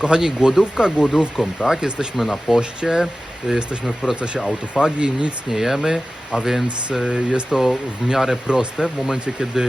Kochani, głodówka głodówką, tak? Jesteśmy na poście, jesteśmy w procesie autofagii, nic nie jemy, a więc y, jest to w miarę proste w momencie, kiedy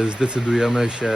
y, zdecydujemy się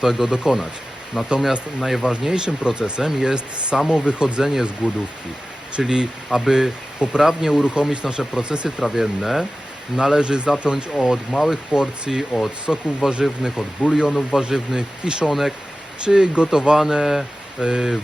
tego dokonać. Natomiast najważniejszym procesem jest samo wychodzenie z głodówki, czyli aby poprawnie uruchomić nasze procesy trawienne, należy zacząć od małych porcji, od soków warzywnych, od bulionów warzywnych, kiszonek czy gotowane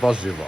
warzywa.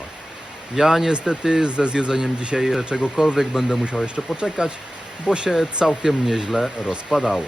Ja niestety ze zjedzeniem dzisiaj czegokolwiek będę musiał jeszcze poczekać, bo się całkiem nieźle rozpadało.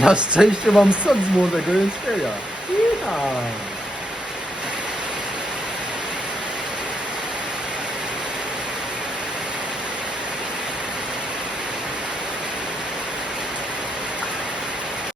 Na szczęście mam sok z młodego jęczmienia. Iha!